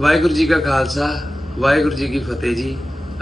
ਵਾਹਿਗੁਰੂ ਜੀ ਕਾ ਖਾਲਸਾ ਵਾਹਿਗੁਰੂ ਜੀ ਕੀ ਫਤਿਹ ਜੀ।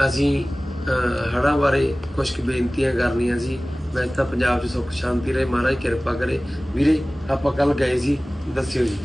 ਅਸੀਂ ਅਹ, ਹੜ੍ਹਾਂ ਬਾਰੇ ਕੁਝ ਕੁ ਬੇਨਤੀਆਂ ਕਰਨੀਆਂ ਸੀ। ਵੈਸੇ ਤਾਂ ਪੰਜਾਬ 'ਚ ਸੁੱਖ ਸ਼ਾਂਤੀ ਰਹੇ। ਮਹਾਰਾਜ ਕਿਰਪਾ ਕਰੇ। ਵੀਰੇ ਆਪਾਂ ਕੱਲ ਗਏ ਸੀ। ਦੱਸਿਓ ਜੀ।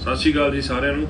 ਸਤਿ ਸ਼੍ਰੀ ਅਕਾਲ ਜੀ ਸਾਰਿਆਂ ਨੂੰ।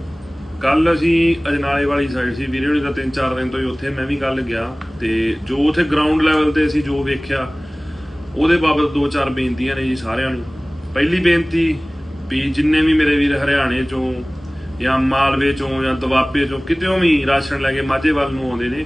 ਕੱਲ ਅਸੀਂ ਅਜਨਾਲੇ ਵਾਲੀ ਸਾਈਡ ਸੀ। ਵੀਰੇ ਹੋਣੀ ਤਾਂ 3-4 ਦਿਨ ਤੋਂ ਹੀ ਉੱਥੇ। ਮੈਂ ਵੀ ਕੱਲ ਗਿਆ ਤੇ ਜੋ ਉੱਥੇ ਗਰਾਊਂਡ ਲੈਵਲ ਤੇ ਅਸੀਂ ਜੋ ਵੇਖਿਆ ਉਹਦੇ ਬਾਬਤ ਦੋ ਚਾਰ ਬੇਨਤੀਆਂ ਨੇ ਜੀ ਸਾਰਿਆਂ ਨੂੰ। ਪਹਿਲੀ ਬੇਨਤੀ ਵੀ ਜਿੰਨੇ ਵੀ ਮੇਰੇ ਵੀਰ ਹਰਿਆਣੇ ਚੋਂ ਜਾਂ ਮਾਲਵੇ ਚੋਂ ਜਾਂ ਦਵਾਬੇ ਚੋਂ ਕਿਤੇੋਂ ਵੀ ਰਾਸ਼ਨ ਲੈ ਕੇ ਮਾਝੇ ਵੱਲ ਨੂੰ ਆਉਂਦੇ ਨੇ।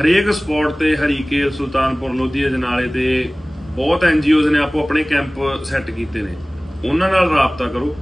ਹਰੇਕ ਸਪੌਟ ਤੇ ਹਰੀਕੇ, ਸੁਲਤਾਨਪੁਰ ਲੋਧੀ ਅਜਨਾਲੇ ਦੇ ਬਹੁਤ ਐਨਜੀਓਜ਼ ਨੇ ਆਪੋ ਆਪਣੇ ਕੈਂਪ ਸੈੱਟ ਕੀਤੇ ਨੇ। ਉਹਨਾਂ ਨਾਲ ਰਾਬਤਾ ਕਰੋ।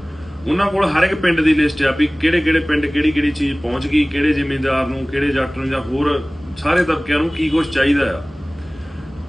ਉਹਨਾਂ ਕੋਲ ਹਰ ਇੱਕ ਪਿੰਡ ਦੀ ਲਿਸਟ ਆ ਵੀ ਕਿਹੜੇ ਕਿਹੜੇ ਪਿੰਡ ਕਿਹੜੀ ਕਿਹੜੀ ਚੀਜ਼ ਪਹੁੰਚ ਗਈ, ਕਿਹੜੇ ਜ਼ਿਮੀਂਦਾਰ ਨੂੰ, ਕਿਹੜੇ ਜੱਟ ਨੂੰ ਜਾਂ ਹੋਰ ਸਾਰੇ ਤਬਕਿਆਂ ਨੂੰ ਕੀ ਕੁਝ ਚਾਹੀਦਾ ਆ।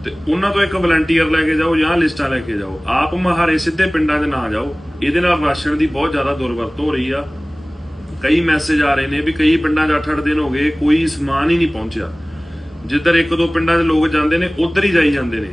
ਤੇ ਉਹਨਾਂ ਤੋਂ ਇੱਕ ਵਲੰਟੀਅਰ ਲੈ ਕੇ ਜਾਓ ਜਾਂ ਲਿਸਟਾਂ ਲੈ ਕੇ ਜਾਓ। ਆਪ ਮਹਾਰੇ ਸਿੱਧੇ ਪਿੰਡਾਂ 'ਚ ਨਾ ਜਾਓ। ਇਹਦੇ ਨਾਲ ਰਾਸ਼ਨ ਦੀ ਬਹੁਤ ਜ਼ਿਆਦਾ ਦੁਰਵਰਤੋਂ ਹੋ ਰਹੀ ਆ। ਕਈ ਮੈਸੇਜ ਆ ਰਹੇ ਨੇ ਵੀ ਕਈ ਪਿੰਡਾਂ 'ਚ 8-8 ਦਿਨ ਹੋ ਗਏ, ਕੋਈ ਸਮਾਨ ਹੀ ਨਹੀਂ ਪਹੁੰਚਿਆ। ਜਿੱਧਰ ਇੱਕ ਦੋ ਪਿੰਡਾਂ 'ਚ ਲੋਕ ਜਾਂਦੇ ਨੇ, ਉਧਰ ਹੀ ਜਾਈ ਜਾਂਦੇ ਨੇ।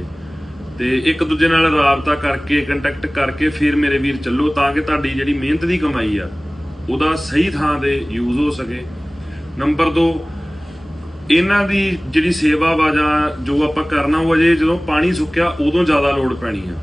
ਤੇ ਇੱਕ ਦੂਜੇ ਨਾਲ ਰਾਬਤਾ ਕਰਕੇ ਕੰਟੈਕਟ ਕਰਕੇ ਫਿਰ ਮੇਰੇ ਵੀਰ ਚੱਲੋ ਤਾਂ ਕਿ ਤੁਹਾਡੀ ਜਿਹੜੀ ਮਿਹਨਤ ਦੀ ਕਮਾਈ ਆ, ਉਹਦਾ ਸਹੀ ਥਾਂ ਤੇ ਯੂਜ਼ ਹੋ ਸਕੇ। ਨੰਬਰ 2 ਇਹਨਾਂ ਦੀ ਜਿਹੜੀ ਸੇਵਾ ਵਾ ਜਾਂ ਜੋ ਆਪਾਂ ਕਰਨਾ ਉਹ ਅਜੇ ਜਦੋਂ ਪਾਣੀ ਸੁੱਕਿਆ, ਉਦੋਂ ਜ਼ਿਆਦਾ ਲੋੜ ਪੈਣੀ ਆ।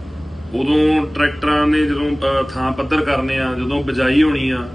ਉਦੋਂ ਟਰੈਕਟਰਾਂ ਨੇ ਜਦੋਂ ਥਾਂ ਪੱਧਰ ਕਰਨੇ ਆ, ਜਦੋਂ ਬਿਜਾਈ ਹੋਣੀ ਆ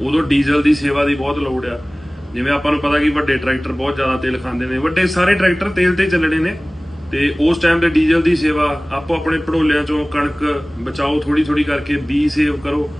ਉਦੋਂ ਡੀਜ਼ਲ ਦੀ ਸੇਵਾ ਦੀ ਬਹੁਤ ਲੋੜ ਆ। ਜਿਵੇਂ ਆਪਾਂ ਨੂੰ ਪਤਾ ਕਿ ਵੱਡੇ ਟਰੈਕਟਰ ਬਹੁਤ ਜ਼ਿਆਦਾ ਤੇਲ ਖਾਂਦੇ ਨੇ। ਵੱਡੇ ਸਾਰੇ ਟਰੈਕਟਰ ਤੇਲ ਤੇ ਚੱਲਣੇ ਨੇ ਤੇ ਉਸ ਟਾਈਮ ਤੇ ਡੀਜ਼ਲ ਦੀ ਸੇਵਾ ਆਪੋ ਆਪਣੇ ਪੜੋਲਿਆਂ ਚੋਂ ਕਣਕ ਬਚਾਓ ਥੋੜੀ ਥੋੜੀ ਕਰਕੇ ਬੀ ਸੇਵ ਕਰੋ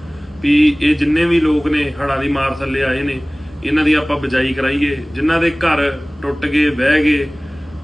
ਵੀ ਇਹ ਜਿੰਨੇ ਵੀ ਲੋਕ ਨੇ ਹੜ੍ਹਾਂ ਦੀ ਮਾਰ ਥੱਲੇ ਆਏ ਨੇ, ਇਹਨਾਂ ਦੀ ਆਪਾਂ ਬਜਾਈ ਕਰਾਈਏ। ਜਿਨ੍ਹਾਂ ਦੇ ਘਰ ਟੁੱਟ ਗਏ ਵਹਿ ਗਏ,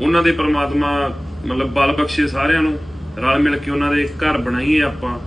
ਉਹਨਾਂ ਦੇ ਪ੍ਰਮਾਤਮਾ ਮਤਲਬ ਬਲ ਬਖਸ਼ੇ ਸਾਰਿਆਂ ਨੂੰ। ਰਲ ਮਿਲ ਕੇ ਉਹਨਾਂ ਦੇ ਘਰ ਬਣਾਈਏ ਆਪਾਂ।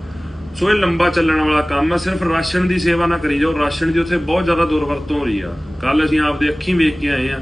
ਸੋ ਇਹ ਲੰਬਾ ਚੱਲਣ ਵਾਲਾ ਕੰਮ ਹੈ ਸਿਰਫ ਰਾਸ਼ਨ ਦੀ ਸੇਵਾ ਨਾ ਕਰੀ ਜਾਓ। ਰਾਸ਼ਨ ਦੀ ਉੱਥੇ ਬਹੁਤ ਜ਼ਿਆਦਾ ਦੁਰਵਰਤੋਂ ਹੋ ਰਹੀ ਆ। ਕੱਲ ਅਸੀਂ ਆਪਦੇ ਅੱਖੀਂ ਵੇਖ ਕੇ ਆਏ ਆ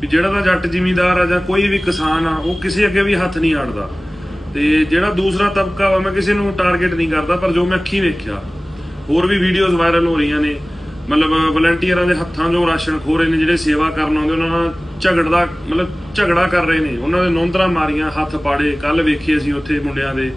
ਵੀ ਜਿਹੜਾ ਤਾਂ ਜੱਟ ਜ਼ਿਮੀਂਦਾਰ ਆ ਜਾਂ ਕੋਈ ਵੀ ਕਿਸਾਨ ਆ, ਉਹ ਕਿਸੇ ਅੱਗੇ ਵੀ ਹੱਥ ਨਹੀਂ ਅੜਦਾ ਤੇ ਜਿਹੜਾ ਦੂਸਰਾ ਤਬਕਾ ਵਾ, ਮੈਂ ਕਿਸੇ ਨੂੰ ਟਾਰਗੇਟ ਨਹੀਂ ਕਰਦਾ, ਪਰ ਜੋ ਮੈਂ ਅੱਖੀਂ ਵੇਖਿਆ, ਹੋਰ ਵੀ ਵੀਡੀਓਜ਼ ਵਾਇਰਲ ਹੋ ਰਹੀਆਂ ਨੇ। ਮਤਲਬ ਵਲੰਟੀਅਰਾਂ ਦੇ ਹੱਥਾਂ 'ਚੋਂ ਰਾਸ਼ਨ ਖੋ ਰਹੇ ਨੇ, ਜਿਹੜੇ ਸੇਵਾ ਕਰਨ ਆਉਂਦੇ, ਉਹਨਾਂ ਨਾਲ ਝਗੜਦਾ, ਮਤਲਬ ਝਗੜਾ ਕਰ ਰਹੇ ਨੇ। ਉਹਨਾਂ ਦੇ ਨੌਂਦਰਾਂ ਮਾਰੀਆਂ, ਹੱਥ ਪਾੜੇ। ਕੱਲ ਵੇਖੀ ਅਸੀਂ ਉੱਥੇ ਮੁੰਡਿਆਂ ਦੇ।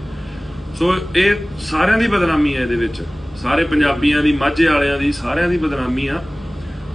ਸੋ ਇਹ ਸਾਰਿਆਂ ਦੀ ਬਦਨਾਮੀ ਹੈ ਇਹਦੇ ਵਿੱਚ। ਸਾਰੇ ਪੰਜਾਬੀਆਂ ਦੀ ਮਾਝੇ ਵਾਲਿਆਂ ਦੀ ਸਾਰਿਆਂ ਦੀ ਬਦਨਾਮੀ ਆ।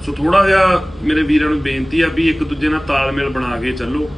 ਸੋ ਥੋੜਾ ਜਿਹਾ ਮੇਰੇ ਵੀਰਾਂ ਨੂੰ ਬੇਨਤੀ ਆ ਵੀ ਇੱਕ ਦੂਜੇ ਨਾਲ ਤਾਲਮੇਲ ਬਣਾ ਕੇ ਚੱਲੋ।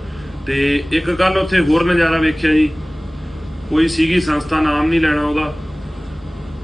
ਤੇ ਇੱਕ ਗੱਲ ਉੱਥੇ ਹੋਰ ਨਜ਼ਾਰਾ ਵੇਖਿਆ ਜੀ। ਕੋਈ ਸੀਗੀ ਸੰਸਥਾ ਨਾਮ ਨਹੀਂ ਲੈਣਾ ਉਹਦਾ।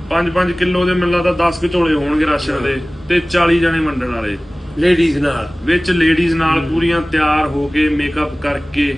5-5 ਕਿਲੋ ਦੇ ਮੈਨੂੰ ਲੱਗਦਾ 10 ਝੋਲੇ ਹੋਣਗੇ ਰਾਸ਼ਨ ਦੇ ਤੇ 40 ਜਣੇ ਵੰਡਣ ਵਾਲੇ। ਲੇਡੀਜ਼ ਨਾਲ। ਵਿੱਚ ਲੇਡੀਜ਼ ਨਾਲ ਪੂਰੀਆਂ ਤਿਆਰ ਹੋ ਕੇ ਮੇਕਅਪ ਕਰਕੇ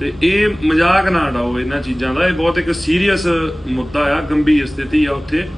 ਤੇ ਇਹ ਮਜ਼ਾਕ ਨਾ ਉਡਾਓ ਇਹਨਾਂ ਚੀਜ਼ਾਂ ਦਾ। ਇਹ ਬਹੁਤ ਇੱਕ ਸੀਰੀਅਸ ਮੁੱਦਾ ਆ, ਗੰਭੀਰ ਸਥਿਤੀ ਆ ਉੱਥੇ।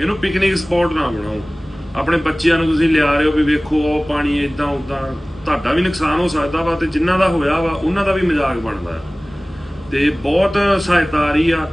ਇਹਨੂੰ ਪਿਕਨਿਕ ਸਪੌਟ ਨਾ ਬਣਾਓ। ਆਪਣੇ ਬੱਚਿਆਂ ਨੂੰ ਤੁਸੀਂ ਲਿਆ ਰਹੇ ਹੋ ਵੀ ਵੇਖੋ, ਉਹ ਪਾਣੀ ਇਦਾਂ ਉਦਾਂ ਤੁਹਾਡਾ ਵੀ ਨੁਕਸਾਨ ਹੋ ਸਕਦਾ ਵਾ ਤੇ ਜਿਨ੍ਹਾਂ ਦਾ ਹੋਇਆ ਵਾ, ਉਹਨਾਂ ਦਾ ਵੀ ਮਜ਼ਾਕ ਬਣਦਾ ਤੇ ਬਹੁਤ ਸਹਾਇਤਾ ਆ ਰਹੀ ਆ।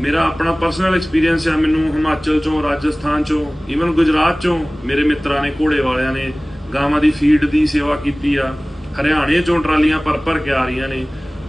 ਮੇਰਾ ਆਪਣਾ ਪਰਸਨਲ ਐਕਸਪੀਰੀਅੰਸ ਆ, ਮੈਨੂੰ ਹਿਮਾਚਲ ਚੋਂ, ਰਾਜਸਥਾਨ ਚੋਂ ਈਵਨ ਗੁਜਰਾਤ ਚੋਂ ਮੇਰੇ ਮਿੱਤਰਾਂ ਨੇ, ਘੋੜੇ ਵਾਲਿਆਂ ਨੇ, ਗਾਵਾਂ ਦੀ ਫੀਡ ਦੀ ਸੇਵਾ ਕੀਤੀ ਆ। ਹਰਿਆਣੇ ਚੋਂ ਟਰਾਲੀਆਂ ਭਰ ਭਰ ਕੇ ਆ ਰਹੀਆਂ ਨੇ।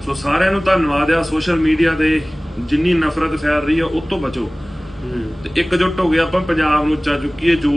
ਸੋ ਸਾਰਿਆਂ ਨੂੰ ਧੰਨਵਾਦ ਆ, ਸੋਸ਼ਲ ਮੀਡੀਆ ਤੇ ਜਿੰਨੀ ਨਫ਼ਰਤ ਫੈਲ ਰਹੀ ਆ, ਉਹ ਤੋਂ ਬਚੋ। ਤੇ ਇਕਜੁੱਟ ਹੋ ਕੇ ਆਪਾਂ ਪੰਜਾਬ ਨੂੰ ਉੱਚਾ ਚੁੱਕੀਏ, ਜੋ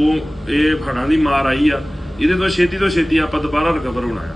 ਇਹ ਫੜਾਂ ਦੀ ਮਾਰ ਆਈ ਆ, ਇਹਦੇ ਤੋਂ ਛੇਤੀ ਤੋਂ ਛੇਤੀ ਆਪਾਂ ਦੁਬਾਰਾ ਰਿਕਵਰ ਹੋਣਾ ਆ।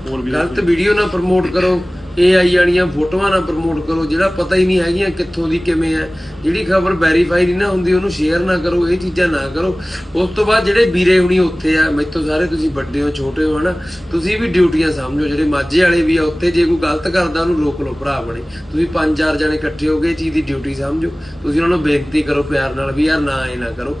ਹੋਰ ਵੀ ਗਲਤ ਵੀਡੀਓ ਨਾ ਪ੍ਰਮੋਟ ਕਰੋ। AI ਵਾਲੀਆਂ ਫੋਟੋਆਂ ਨਾ ਪ੍ਰਮੋਟ ਕਰੋ, ਜਿਹੜਾ ਪਤਾ ਹੀ ਨਹੀਂ ਹੈਗੀਆਂ ਕਿੱਥੋਂ ਦੀ ਕਿਵੇਂ ਹੈ। ਜਿਹੜੀ ਖਬਰ ਵੈਰੀਫਾਈ ਨਹੀਂ ਨਾ ਹੁੰਦੀ, ਉਹਨੂੰ ਸ਼ੇਅਰ ਨਾ ਕਰੋ, ਇਹ ਚੀਜ਼ਾਂ ਨਾ ਕਰੋ। ਉਸ ਤੋਂ ਬਾਅਦ ਜਿਹੜੇ ਵੀਰੇ ਹੁਣੀ ਉੱਥੇ ਆ, ਮੈਥੋਂ ਸਾਰੇ ਤੁਸੀਂ ਵੱਡੇ ਹੋ, ਛੋਟੇ ਹੋ, ਹਨਾ, ਤੁਸੀਂ ਵੀ ਡਿਊਟੀਆਂ ਸਮਝੋ, ਜਿਹੜੇ ਮਾਝੇ ਵਾਲੇ ਵੀ ਆ, ਉੱਥੇ ਜੇ ਕੋਈ ਗਲਤ ਕਰਦਾ, ਉਹਨੂੰ ਰੋਕ ਲਓ, ਭਰਾ ਬਣੇ। ਤੁਸੀਂ ਪੰਜ ਚਾਰ ਜਣੇ ਇਕੱਠੇ ਹੋ ਕੇ ਇਹ ਚੀਜ਼ ਦੀ ਡਿਊਟੀ ਸਮਝੋ। ਤੁਸੀਂ ਉਹਨਾਂ ਨੂੰ ਬੇਨਤੀ ਕਰੋ ਪਿਆਰ ਨਾਲ ਵੀ, ਯਾਰ ਨਾ ਇਹ ਨਾ ਕਰੋ।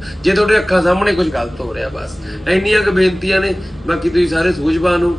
ਜੇ ਤੁਹਾਡੇ ਅੱਖਾਂ ਸਾਹਮਣੇ ਕੁਝ ਗਲਤ ਹੋ ਰਿਹਾ, ਬਸ। ਇੰਨੀਆਂ ਕੁ ਬੇਨਤੀਆਂ ਨੇ, ਬਾਕੀ ਤੁਸੀਂ ਸਾਰੇ ਸੂਝਵਾਨ ਹੋ।